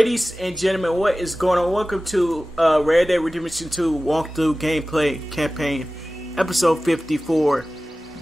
Ladies and gentlemen, what is going on? Welcome to uh, Dead Redemption 2 walkthrough gameplay campaign, episode 54.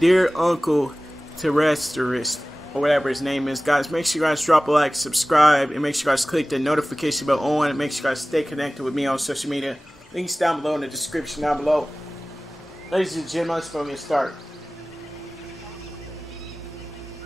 Dear Uncle Terrestrius, or whatever his name is, guys. Make sure you guys drop a like, subscribe, and make sure you guys click the notification bell on. And make sure you guys stay connected with me on social media. Links down below in the description down below. Ladies and gentlemen, let's go and start.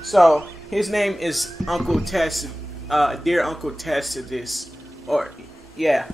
So his name is Uncle Tess, uh, dear Uncle Tess to this, or yeah.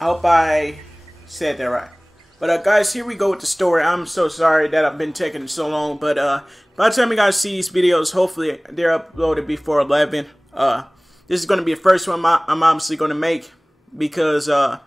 I hope I said that right. But uh, guys, here we go with the story. I'm so sorry that I've been taking so long, but uh, by the time you guys see these videos, hopefully they're uploaded before 11. Uh, this is going to be the first one I'm obviously going to make because uh,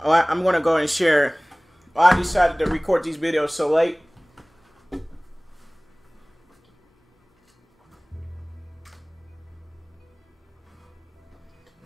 I'm going to go and share. I decided to record these videos so late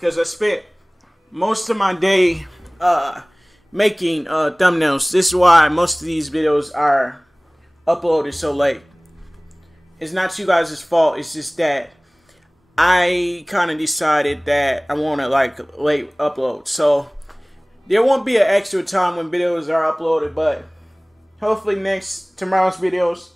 because I spent most of my day uh, making uh, thumbnails. This is why most of these videos are uploaded so late. It's not you guys' fault. It's just that I kind of decided that I want to like late upload. So there won't be an extra time when videos are uploaded, but hopefully next tomorrow's videos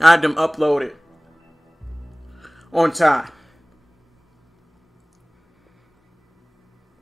I have them uploaded on time.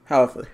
Hopefully.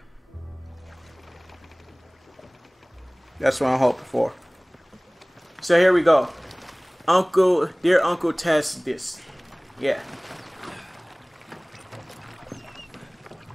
That's what I'm hoping for. So here we go. Uncle, dear Uncle test this. Yeah.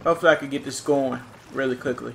Hopefully I can get this going really quickly.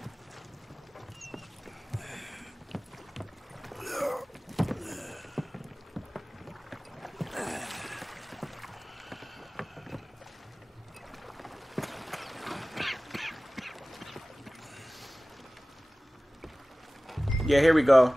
Yeah, here we go.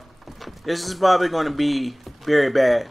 This is probably going to be very bad.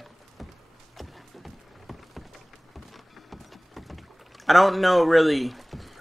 I don't know really.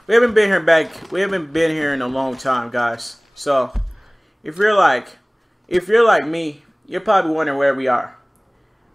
We haven't been here back. We haven't been here in a long time, guys. So, if you're like, if you're like me, you're probably wondering where we are.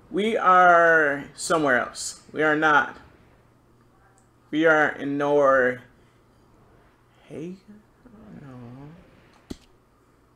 We are somewhere else. We are not. We are in nowhere.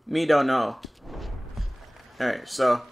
Me don't know. Alright, so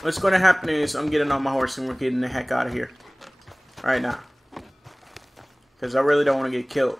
what's going to happen is I'm getting on my horse and we're getting the heck out of here. Right now. Because I really don't want to get killed.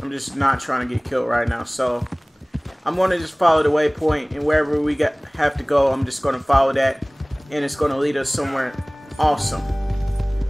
I'm just not trying to get killed right now. So I'm going to just follow the waypoint and wherever we get, have to go, I'm just going to follow that. And it's going to lead us somewhere awesome.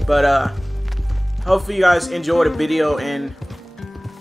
But uh, hopefully you guys enjoyed the video and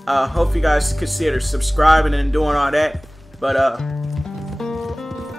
uh, hope you guys consider subscribing and doing all that. But uh,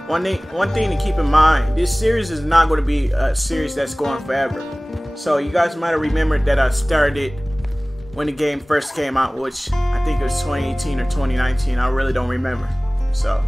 one thing, one thing to keep in mind: this series is not going to be a series that's going forever. So you guys might have remembered that I started when the game first came out, which I think it was 2018 or 2019. I really don't remember. So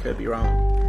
could be wrong.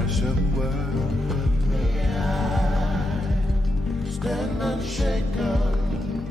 Crash of. Stand unshaken.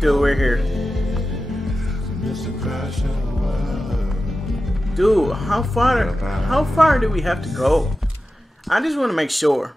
Dude, we're here. Dude, how far how far do we have to go? I just want to make sure.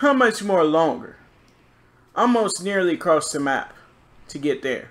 How much more longer? Almost nearly across the map. to get there.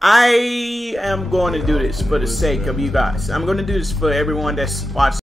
I am going to do this for the sake of you guys. I'm going to do this for everyone that's watching.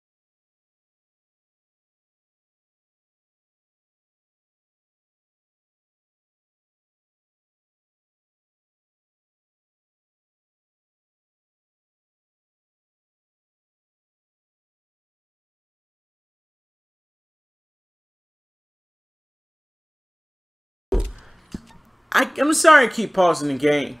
I, I'm sorry I keep pausing the game.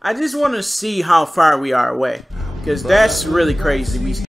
I just want to see how far we are away. Because that's really crazy. We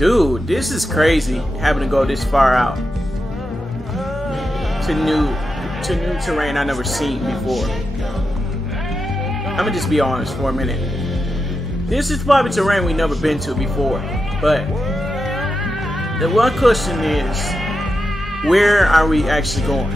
Dude, this is crazy having to go this far out to new to new terrain I never seen before. I'm gonna just be honest for a minute. This is probably terrain we never been to before, but the one question is, where are we actually going?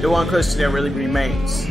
The one question that really remains.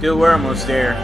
Dude, we're almost there.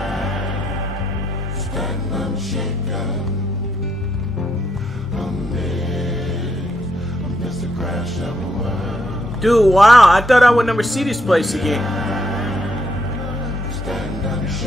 Dude, wow, I thought I would never see this place again.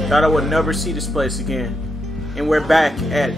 Thought I would never see this place again. And we're back at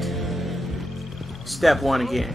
step one again.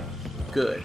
Good.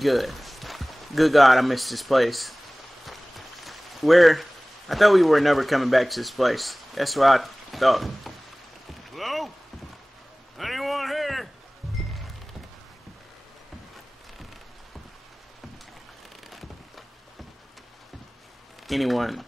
Good. Good God, I missed this place. Where I thought we were never coming back to this place. That's what I thought. Hello? Anyone here? Anyone.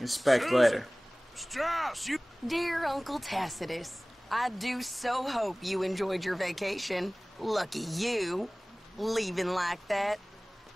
Inspect letter. Strauss, you... Dear Uncle Tacitus, I do so hope you enjoyed your vacation. Lucky you, leaving like that.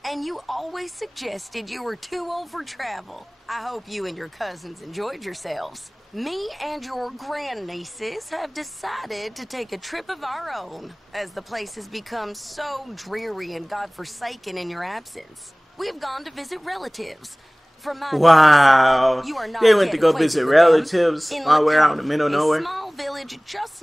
And you always suggested you were too old for travel. I hope you and your cousins enjoyed yourselves. Me and your grandnieces have decided to take a trip of our own, as the place has become so dreary and godforsaken in your absence. We've gone to visit relatives. From my Wow. you are not They went to go visit relatives In while we're out in the middle of a nowhere. small village just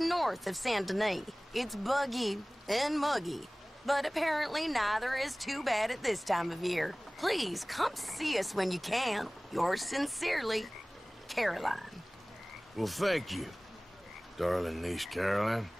north of Saint Denis. It's buggy and muggy, but apparently neither is too bad at this time of year. Please come see us when you can. Yours sincerely, Caroline. Well, thank you, darling niece Caroline.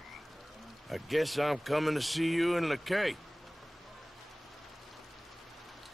I guess I'm coming to see you in Lakay.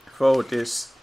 Forward this.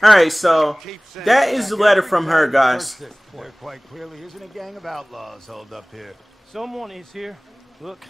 Alright, so that is the letter from her, guys. There quite clearly isn't a gang of outlaws holed up here. Someone is here. Look,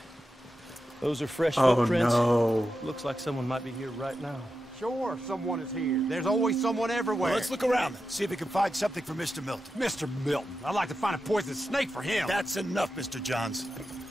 Those are fresh Oh footprints. no. Looks like someone might be here right now. Sure, someone is here. There's always someone everywhere. Well, let's look around then. See if we can find something for Mr. Milton. Mr. Milton. I'd like to find a poisonous snake for him. That's enough, Mr. Johns.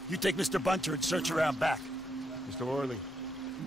You take Mr. Bunter and search around back. Mr. Orley.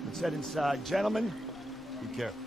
Let's head inside. Gentlemen, be careful.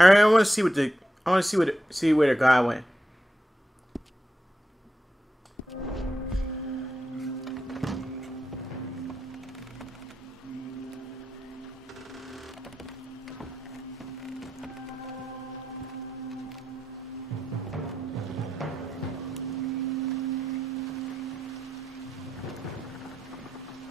All right, I want to see what the I want to see what see where the guy went.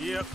Yep.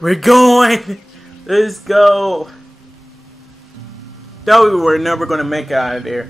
We're going. Let's go. Thought we were never gonna make it out of there.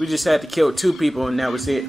We just had to kill two people and that was it.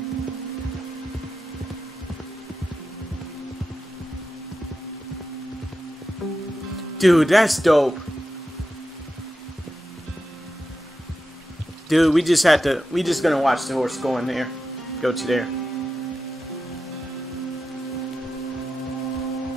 Dude, that's dope. Dude, we just had to. We just gonna watch the horse go in there, go to there.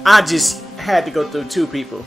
I just had to go through two people.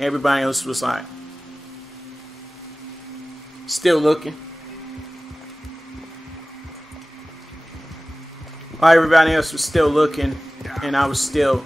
Everybody else was like, still looking. While everybody else was still looking, and I was still,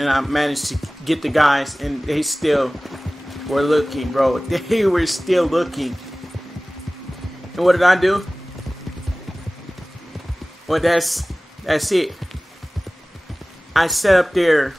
and I managed to get the guys, and they still were looking, bro. They were still looking. And what did I do? Well, that's that's it. I sat up there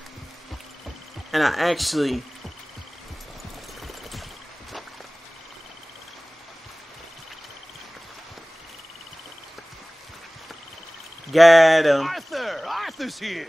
and I actually got him. Arthur! Arthur's here!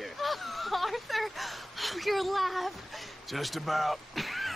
Arthur, oh, you're alive. Just about.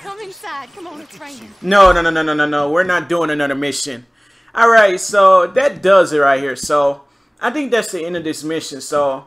Come inside. Come on, it's raining. No, no, no, no, no, no, no. We're not doing another mission. All right, so that does it right here. So I think that's the end of this mission. So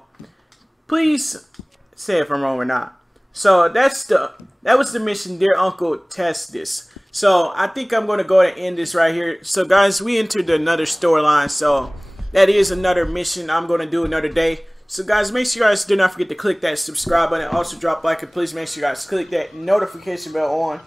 please say if I'm wrong or not. So that's the that was the mission, dear Uncle. Test this. So I think I'm gonna go and end this right here. So guys, we entered another storyline. So that is another mission I'm gonna do another day. So guys, make sure you guys do not forget to click that subscribe button. Also drop like and please make sure you guys click that notification bell on.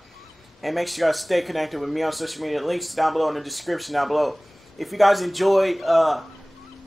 And make sure you guys stay connected with me on social media. Links down below in the description down below. If you guys enjoyed uh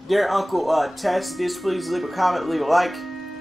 Dear Uncle uh test this, please leave a comment, leave a like,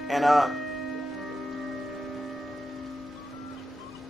and uh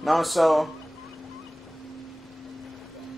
and also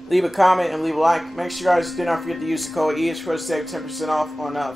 leave a comment and leave a like. Make sure you guys do not forget to use the code EH for save 10% off on uh,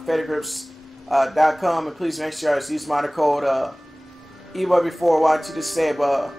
fettergrips.com and please make sure you guys use my code uh EBOY before watch to save uh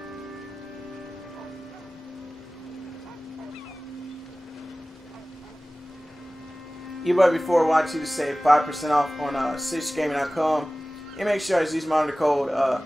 eBay before watching to save 5% off on uh, SitchGaming.com. And make sure you use my code uh,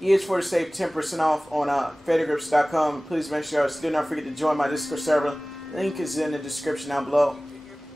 EH4 to save 10% off on uh. Please make sure you do not forget to join my Discord server. Link is in the description down below.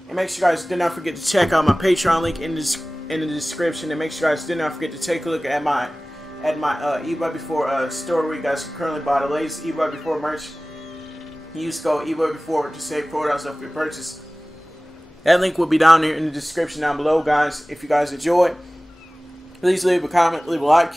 And make sure you guys do not forget to check out my Patreon link in the, in the description. And make sure you guys do not forget to take a look at my at my uh, Evilhaavy4 uh, store where you guys can currently buy the latest Evilhaavy4 merch. Use code Evilhaavy4 to save $4 off your purchase. That link will be down there in the description down below, guys. If you guys enjoy, Please leave a comment, leave a like.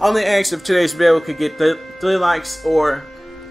Only ask if today's video could get th- three likes or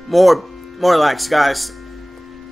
more more likes, guys.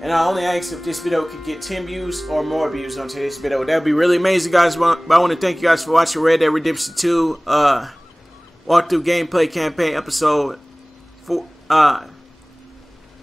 And I only ask if this video could get 10 views or more views on today's video. That would be really amazing, guys. But I want to thank you guys for watching Red Dead Redemption 2 uh, walkthrough gameplay campaign episode four, uh,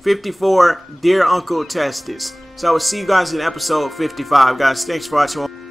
54, Dear Uncle Testis. So I will see you guys in episode 55, guys. Thanks for watching.